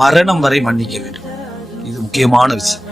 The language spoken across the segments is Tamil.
மரணம் வரை மன்னிக்க வேண்டும். இது முக்கியமான விஷயம்.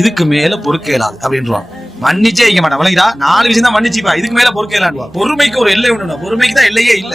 இதுக்கு மேல பொறுக்க இயலாது அப்படின்றான். மன்னிச்சே வைக்க மாட்டான். விளங்கிடா நாலு விஷயம் தான் மன்னிச்சுப்பா. இதுக்கு மேல பொறுக்க இயலாண்டுவா பொறுமைக்கு ஒரு எல்லை உண்டு பொறுமைக்கு தான் எல்லையே இல்ல.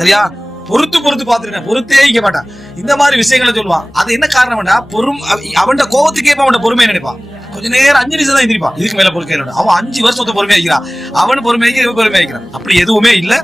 சரியா? பொறுத்து பொறுத்து பார்த்துருக்கேன் பொறுத்தே வைக்க மாட்டான். இந்த மாதிரி விஷயங்களை சொல்லுவான். அது என்ன காரணம்டா பொறும் அவன் கோபத்துக்கேப்ப அவன் பொறுமையை நினைப்பான் கொஞ்ச நேரம் அஞ்சு நிமிஷம் தான் எந்திரிப்பான். இதுக்கு மேல பொறுக்க இயலாது. அவன் அஞ்சு வருஷத்தை பொறுமை இருக்கிறான். அவன் பொறுமை இவன் பொறுமை வைக்கிறான் அப்படி எதுவுமே இல்ல.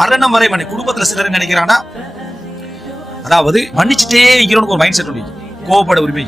மரணம் வரை மன்னி குடும்பத்துல சிலர் நினைக்கிறான்னா அதாவது மன்னிச்சுட்டே இருக்கிறவனுக்கு ஒரு மைண்ட் செட் உண்டு கோவப்பட உரிமை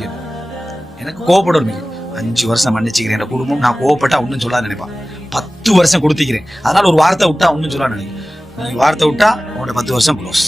எனக்கு கோவப்பட உரிமை அஞ்சு வருஷம் மன்னிச்சுக்கிறேன் என் குடும்பம். நான் கோவப்பட்டா ஒன்றும் சொல்லாத நினைப்பான் பத்து வருஷம் கொடுத்துக்கிறேன். அதனால ஒரு வார்த்தை விட்டா ஒன்றும் சொல்ல நினைக்கிறேன். நீ வார்த்தை விட்டா உன்னோட பத்து வருஷம் க்ளோஸ்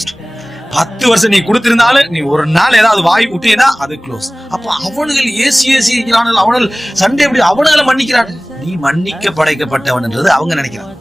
பத்து வருஷம் நீ கொடுத்திருந்தாலும் நீ ஒரு நாள் ஏதாவது வாய் விட்டீங்கன்னா அது க்ளோஸ் அப்போ அவனுகள் ஏசி ஏசி இருக்கிறானுகள் அவனுகள் சண்டை எப்படி அவனுகளை மன்னிக்கிறான்? நீ மன்னிக்க படைக்கப்பட்டவன்ன்றது அவங்க நினைக்கிறான்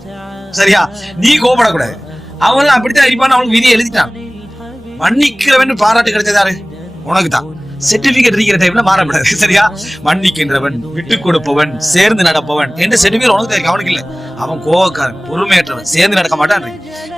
சரியா? நீ கோபப்படக்கூடாது அவன் அப்படித்தான் இருப்பான்னு அவனுக்கு விதி எழுதிட்டான். மன்னிக்கிறவன் பாராட்டு கிடைச்சதாரு உனக்கு தான் சர்டிபிகேட் இருக்கிற டைம்ல மாறப்படாது. சரியா? மன்னிக்கின்றவன் விட்டு கொடுப்பவன் சேர்ந்து நடப்பவன். என்ற சர்டிபிகேட் உனக்கு தெரியும் அவனுக்கு இல்ல. அவன் கோவக்காரன் பொறுமையற்றவன் சேர்ந்து நடக்க மாட்டான்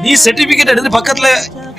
நீ சர்டிபிகேட் எடுத்து பக்கத்துல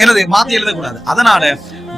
என்னது மாத்தி எழுதக்கூடாது. அதனால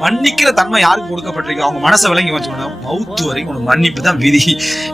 மன்னிக்கிற தன்மை யாருக்கு கொடுக்கப்பட்டிருக்கு அவங்க மனசை விளங்கி வச்சுக்கணும் மவுத்து வரைக்கும் உனக்கு மன்னிப்பு தான் விதி.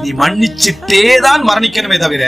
நீ மன்னிச்சுட்டே தான் மரணிக்கணுமே தவிர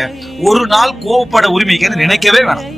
ஒரு நாள் கோவப்பட உரிமைக்கு நினைக்கவே வேணாம்.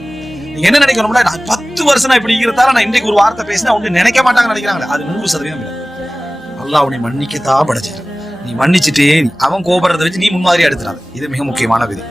என்ன நினைக்கணும்னா நான் பத்து வருஷம் நான் இப்படி இருக்கிறதால நான் இன்றைக்கு ஒரு வார்த்தை பேசினா ஒண்ணு நினைக்க மாட்டாங்கன்னு நினைக்கிறாங்களே அது நூறு சதவீதம் இல்லை. அல்லாஹ் உன்னை மன்னிக்கத்தான் படைச்சிரு நீ மன்னிச்சுட்டே அவன் கோபுறதை வச்சு நீ முன்மாதிரி எடுத்துறாங்க இது மிக முக்கியமான விதி.